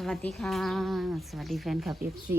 สวัสดีค่ะ สวัสดีแฟนคลับเอฟซี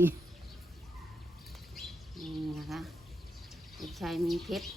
นี่นะคะเด็กชายมีเพชร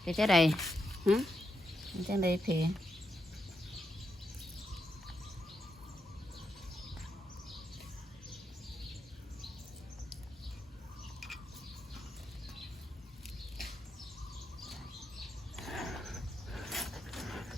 เป็นเจ้าใดฮะเป็นเจ้าใดเพ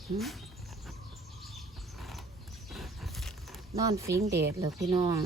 หึ นอนฟิงเดดเลยพี่น้อง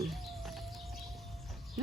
อ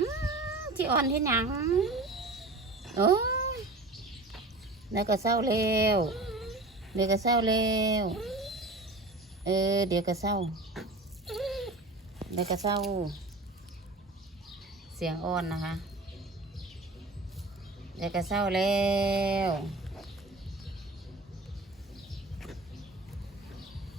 ที่อ่อนที่หนังโอ้ยเดี๋ยวก็เศร้าเร็วเดี๋ยวก็เศร้าเร็วเออ เดี๋ยวก็เศร้าเดี๋ยวก็เศร้า เสียงอ่อนนะคะ เดี๋ยวก็เศร้าแล้ว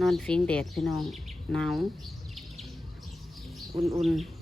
นอนฟิงเดดพี่น้อง หนาว อุ่นๆ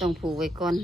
ต้องผูกไว้ก่อน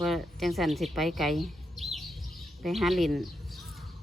ว่าจังสันสิไปไกล ไปหาลิน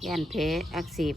ย่านแผลอักเสบ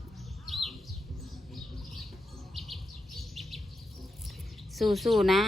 สู้ๆนะ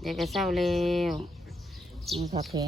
เดี๋ยวก็เศร้าแล้วนี่ค่ะแผล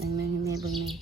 นั่งนั่งให้แม่เบิ่งนี่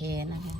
แผลนะคะ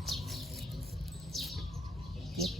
เก็บ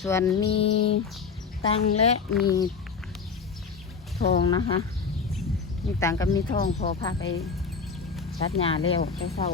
ส่วนมีตังและมีทองนะคะ มีตังกับมีทองพอพาไปตัดหญ้าเร็วไปเศร้า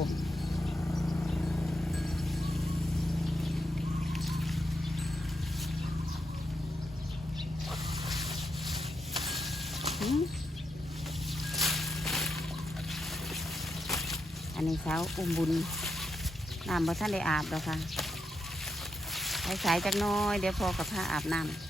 อันนี้เช้าอุ้มบุญน้ำบ่ท่านได้อาบแล้วค่ะไปสายจักน้อย เดี๋ยวพอกับผ้าอาบน้ำ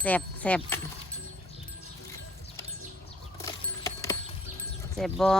แสบแสบ แสบบอ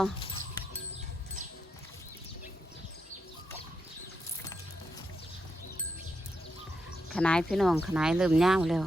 ขนายพี่น้องขนายเริ่มย่าวแล้ว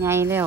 ใหญ่แล้ว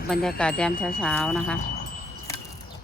บบรรยากาศยามเช้าๆนะคะ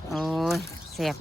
โอ้ยแสบ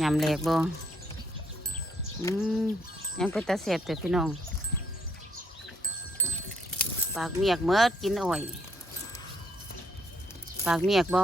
ยำเหล็กบ่อืม ยังเป็นตาแสบแต่พี่น้อง ปากเมียกเมื่อกินอ่อย ปากเมียกบ่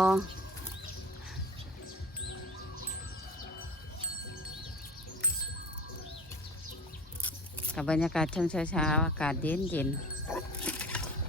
กับบรรยากาศช่วงเช้าๆอากาศเย็นเย็น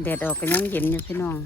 แดดออกก็ยังเย็นอยู่พี่น้อง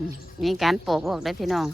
มมีการปอกออกได้พี่น้อง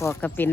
ปอกกระปิน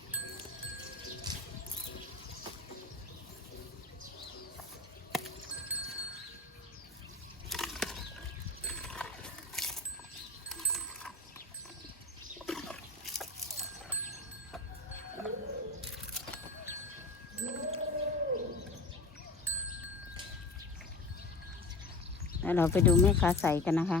แล้วเราไปดูแม่ค้าใส่กันนะคะ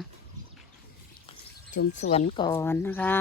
ชมสวนก่อนนะคะ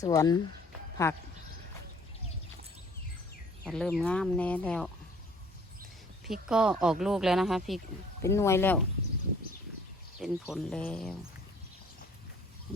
สวนผักก็เริ่มงามแน่แล้วพริกก็ออกลูกแล้วนะคะพริกเป็นหน่วยแล้ว เป็นผลแล้ว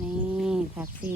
นี่ผักซี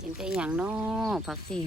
กินได้อย่างนอผักซี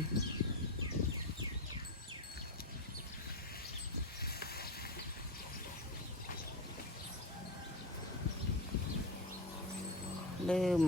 เริ่ม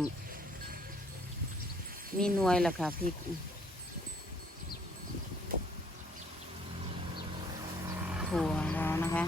มีนวยแล้วค่ะพริกถั่วแล้วนะคะ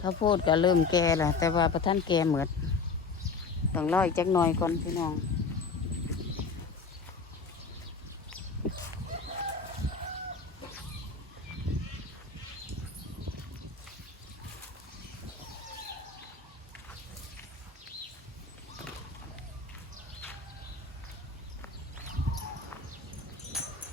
ข้าวโพดก็เริ่มแก่แล้วแต่ว่าประท่านแก่เหมือด ต้องรออีกจักหน่อยก่อนพี่น้อง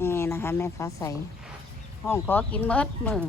นี่นะคะ แม่ฟ้าใส ห้องขอกินเมิดมือ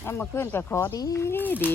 แล้วมาขึ้นกับขอดีดี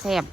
แสบ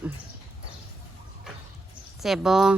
แสบบอง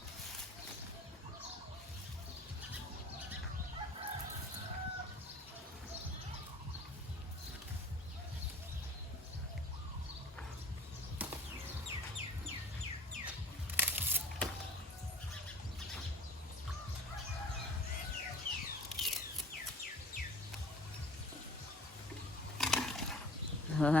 ออ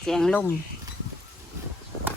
เสียงลม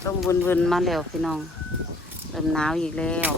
ลมวนๆมาแล้วพี่น้องเริ่มหนาวอีกแล้ว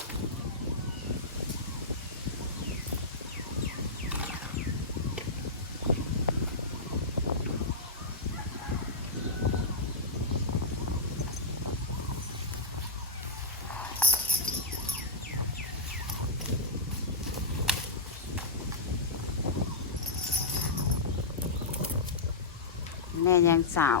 ม่ยังสาว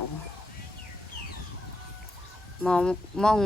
มองมอง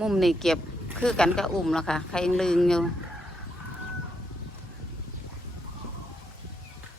มุมนี่เก็บคือกันกับอุ่มแล้วค่ะ ใครยังลืมอยู่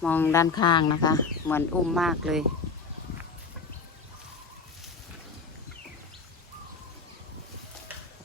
มองด้านข้างนะคะ เหมือนอุ้มมากเลย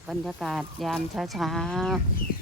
บรรยากาศยามเช้าๆ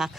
ผัก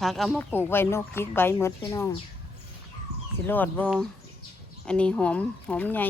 ผักเอามาปลูกไว้นกกิดใบหมดพี่น้อง สิรอดบ่อันนี้หอมหอมใหญ่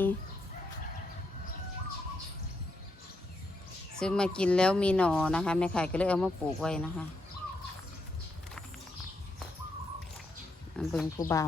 ซื้อมากินแล้วมีหน่อนะคะแม่ไข่ก็เลยเอามาปลูกไว้นะคะเบิ่งผู้เบา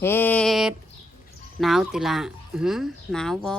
เฮ็ดหนาวติละอื้อหือหนาวบ่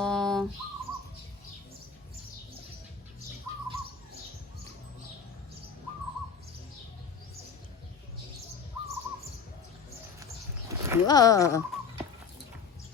เออ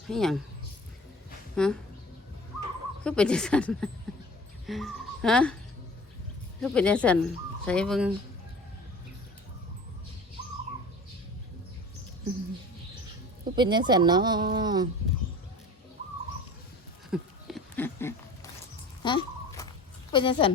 นี่ยังฮะคือเป็นจังสันฮะคือเป็นจังสันใส่เบิ่งคือเป็นจังสันเนาะฮะเป็นจังสัน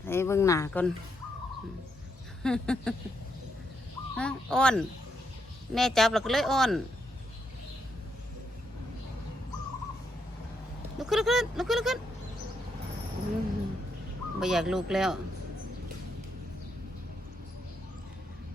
ใส่เบิ่งหน้าก่อนฮะอ้อน แม่จับแล้วก็เลยอ้อนลุกขึ้นลุกขึ้นลุกขึ้นลุกขึ้นไม่อยากลุกแล้ว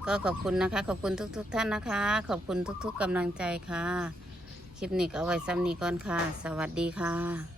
ก็ขอบคุณนะคะ ขอบคุณทุกๆท่านนะคะ ขอบคุณทุก ๆกำลังใจค่ะ คลิปนี้ก็เอาไว้ซ้ำนี้ก่อนค่ะ สวัสดีค่ะ